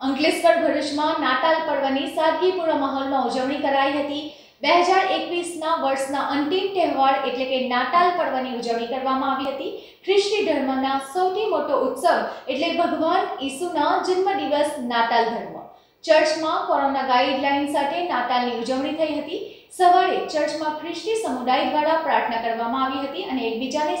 અંકલેશ્વર ભરૂચમાં નાતાલ પર્વની સાદગીપૂર્ણ માહોલમાં ઉજવણી કરાઈ હતી. બે હજાર એકવીસના વર્ષના અંતિમ તહેવાર એટલે કે નાતાલ પર્વની ઉજવણી કરવામાં આવી હતી. ખ્રિસ્તી ધર્મના સૌથી મોટો ઉત્સવ એટલે ભગવાન ઈસુના જન્મદિવસ નાતાલ ધર્મ. ચર્ચમાં કોરોના ગાઈડલાઈન સાથે નાતાલની ઉજવણી થઈ હતી. સવારે ચર્ચમાં ખ્રિસ્તી સમુદાય દ્વારા પ્રાર્થના કરવામાં આવી હતી અને એકબીજાને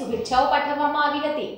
શુભેચ્છાઓ પાઠવવામાં આવી હતી.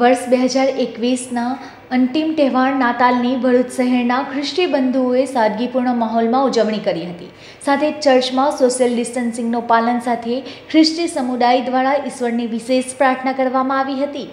વર્ષ બે હજાર એકવીસના અંતિમ તહેવાર નાતાલની ભરૂચ શહેરના ખ્રિસ્તી બંધુઓએ સાદગીપૂર્ણ માહોલમાં ઉજવણી કરી હતી. સાથે ચર્ચમાં સોશિયલ ડિસ્ટન્સિંગનું પાલન સાથે ખ્રિસ્તી સમુદાય દ્વારા ઈશ્વરની વિશેષ પ્રાર્થના કરવામાં આવી હતી.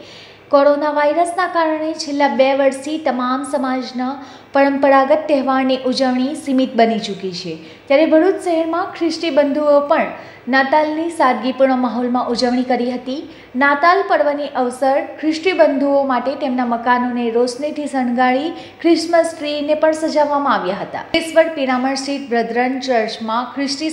કોરોના વાયરસના કારણે છેલ્લા બે વર્ષથી તમામ સમાજના પરંપરાગત તહેવારની ઉજવણી સીમિત બની ચૂકી છે. ત્યારે ભરૂચ શહેરમાં ખ્રિસ્તી બંધુઓ પણ નાતાલની સાદગીપૂર્ણ માહોલમાં ઉજવણી કરી હતી. નાતાલ પર્વની અવસર ખ્રિસ્તી બંધુઓ માટે તેમના મકાનોને રોશનીથી શણગારી ક્રિસમસ ટ્રીને પણ સજાવવામાં આવ્યા હતા. ઈશ્વર પિરામણ સ્થિત બ્રધરન ચર્ચમાં ખ્રિસ્તી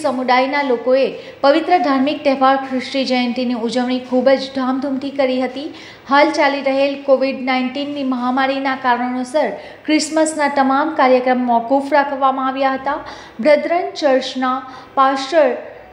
સમુદાયના લોકોએ પવિત્ર ધાર્મિક તહેવાર ખ્રિસ્તી જયંતીની ઉજવણી ખૂબ જ ધામધૂમથી કરી હતી. હાલ ચાલી રહેલ કોવિડ નાઇન્ટીનની મહામારીના કારણોસર ક્રિસમસના તમામ કાર્યક્રમ મોકૂફ રાખવામાં આવ્યા હતા. બ્રધરન ચર્ચના પાસ્ટર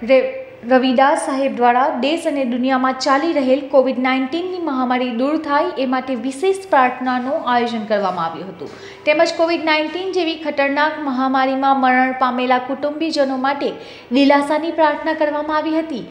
રે રવિદાસ સાહેબ દ્વારા દેશ અને દુનિયામાં ચાલી રહેલ કોવિડ નાઇન્ટીનની મહામારી દૂર થાય એ માટે વિશેષ પ્રાર્થનાનું આયોજન કરવામાં આવ્યું હતું. તેમજ કોવિડ નાઇન્ટીન જેવી ખતરનાક મહામારીમાં મરણ પામેલા કુટુંબીજનો માટે દિલાસાની પ્રાર્થના કરવામાં આવી હતી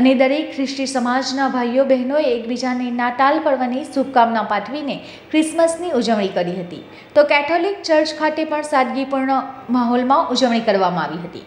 અને દરેક ખ્રિસ્તી સમાજના ભાઈઓ બહેનોએ એકબીજાને નાતાલ પર્વની શુભકામના પાઠવીને ક્રિસમસની ઉજવણી કરી હતી. તો કેથોલિક ચર્ચ ખાતે પણ સાદગીપૂર્ણ માહોલમાં ઉજવણી કરવામાં આવી હતી.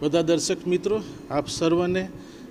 બધા દર્શક મિત્રો, આપ સર્વને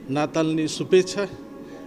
નાતાલની શુભેચ્છા.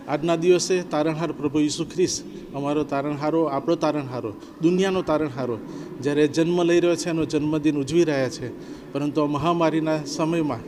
આજના દિવસે તારણહાર પ્રભુ ઈસુ ખ્રિસ્ત, અમારો તારણહારો, આપણો તારણહારો, દુનિયાનો તારણહારો, જ્યારે જન્મ લઈ રહ્યો છે એનો જન્મદિન ઉજવી રહ્યા છે. પરંતુ આ મહામારીના સમયમાં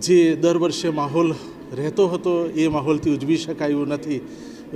જે દર વર્ષે માહોલ રહેતો હતો, એ માહોલથી ઉજવી શકાયું નથી.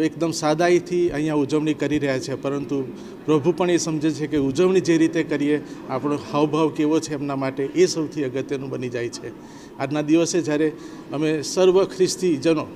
એકદમ સાદાઈથી અહીંયા ઉજવણી કરી રહ્યા છે. પરંતુ પ્રભુ પણ એ સમજે છે કે ઉજવણી જે રીતે કરીએ, આપણો હાવભાવ કેવો છે એમના માટે એ સૌથી અગત્યનું બની જાય છે. આજના દિવસે જ્યારે અમે સર્વ ખ્રિસ્તીજનો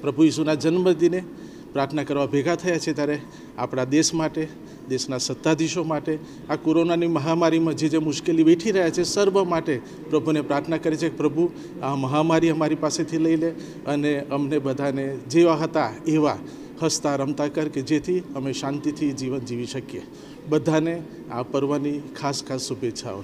પ્રભુ ઈસુના જન્મદિને પ્રાર્થના કરવા ભેગા થયા છે ત્યારે આપણા દેશ માટે દેશના સત્તાધીશો માટે આ કોરોનાની મહામારીમાં જે જે મુશ્કેલી વેઠી રહ્યા છે સર્વ માટે પ્રભુને પ્રાર્થના કરે છે કે પ્રભુ, આ મહામારી અમારી પાસેથી લઈ લે અને અમને બધાને જેવા હતા એવા હસતા રમતા કર કે જેથી અમે શાંતિથી જીવન જીવી શકીએ. બધાને આ પર્વની ખાસ ખાસ શુભેચ્છાઓ.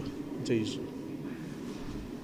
જઈશું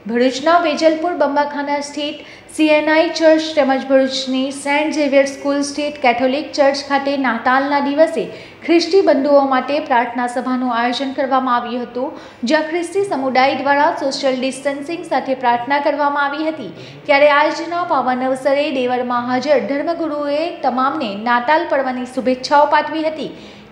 ભરૂચના વેજલપુર બંબાખાના સ્થિત સીએનઆઈ ચર્ચ તેમજ ભરૂચની સેન્ટ ઝેવિયર સ્કૂલ સ્થિત કેથોલિક ચર્ચ ખાતે નાતાલના દિવસે ખ્રિસ્તી બંધુઓ માટે પ્રાર્થના સભાનું આયોજન કરવામાં આવ્યું હતું, જ્યાં ખ્રિસ્તી સમુદાય દ્વારા સોશિયલ ડિસ્ટન્સિંગ સાથે પ્રાર્થના કરવામાં આવી હતી. ત્યારે આજના પાવન અવસરે દેવરમાં હાજર ધર્મગુરુએ તમામને નાતાલ પર્વની શુભેચ્છાઓ પાઠવી હતી.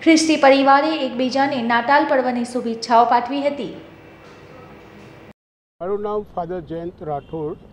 ખ્રિસ્તી પરિવારે એકબીજાને નાતાલ પર્વની શુભેચ્છાઓ પાઠવી હતી. મારું નામ ફાધર જયંત રાઠોડ.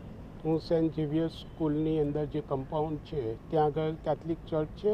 હું સેન્ટ ઝેવિયર સ્કૂલની અંદર જે કમ્પાઉન્ડ છે, ત્યાં આગળ કેથલિક ચર્ચ છે,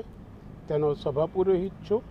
તેનો સભા પુરોહિત છું.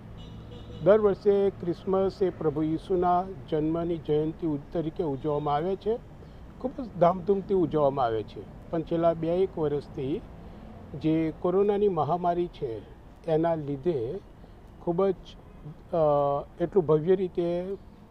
દર વર્ષે ક્રિસમસ એ પ્રભુ ઈસુના જન્મની જયંતિ તરીકે ઉજવવામાં આવે છે. ખૂબ જ ધામધૂમથી ઉજવવામાં આવે છે. પણ છેલ્લા બે એક વર્ષથી જે કોરોનાની મહામારી છે, એના લીધે ખૂબ જ એટલું ભવ્ય રીતે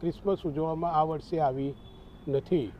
ક્રિસમસ ઉજવવામાં આ વર્ષે આવી નથી.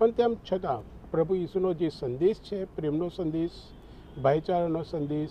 પણ તેમ છતાં પ્રભુ ઈસુનો જે સંદેશ છે, પ્રેમનો સંદેશ, ભાઈચારાનો સંદેશ,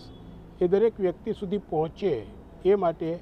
એ દરેક વ્યક્તિ સુધી પહોંચે એ માટે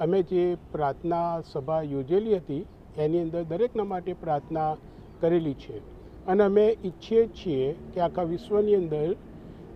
અમે જે પ્રાર્થના સભા યોજેલી હતી, એની અંદર દરેકના માટે પ્રાર્થના કરેલી છે. અને અમે ઈચ્છીએ છીએ કે આખા વિશ્વની અંદર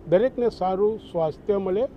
દરેકને સારું સ્વાસ્થ્ય મળે,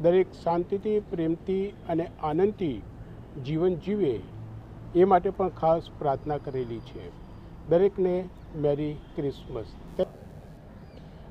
દરેક શાંતિથી, પ્રેમથી અને આનંદથી જીવન જીવે એ માટે પણ ખાસ પ્રાર્થના કરેલી છે. દરેકને મેરી ક્રિસમસ.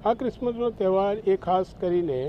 આ ક્રિસમસનો તહેવાર એ ખાસ કરીને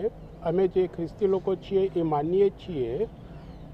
અમે જે ખ્રિસ્તી લોકો છીએ એ માનીએ છીએ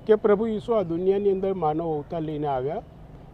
કે પ્રભુ ઈસુ આ દુનિયાની અંદર માનવ અવતાર લઈને આવ્યા.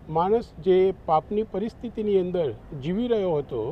માણસ જે પાપની પરિસ્થિતિની અંદર જીવી રહ્યો હતો,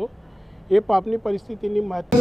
એ પાપની પરિસ્થિતિની માત્ર